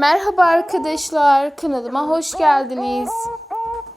Merhaba arkadaşlar, kanalıma hoş geldiniz.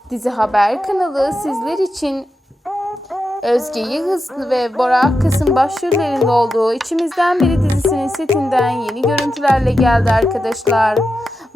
Dizi Haber kanalı sizler için Özge Yıldız ve Bora Akkas'ın başrollerinde olduğu İçimizden Biri dizisinin setinden yeni görüntülerle geldi arkadaşlar.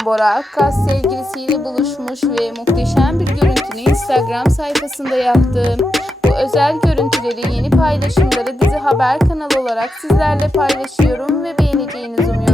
Bora Akkas sevgilisiyle buluşmuş ve muhteşem bir görüntünü Instagram sayfasında yaptı. Bu özel görüntüleri, yeni paylaşımları Dizi Haber kanalı olarak sizlerle paylaşıyorum ve beğeneceğinizi umuyorum.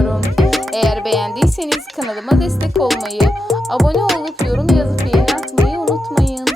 Beğendiyseniz kanalıma destek olmayı, abone olup yorum yazıp beğeni atmayı unutmayın.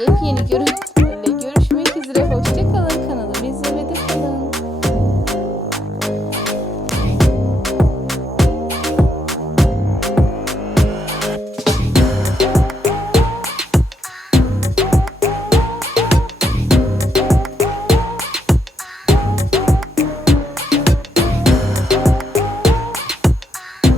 Yepyeni görüntü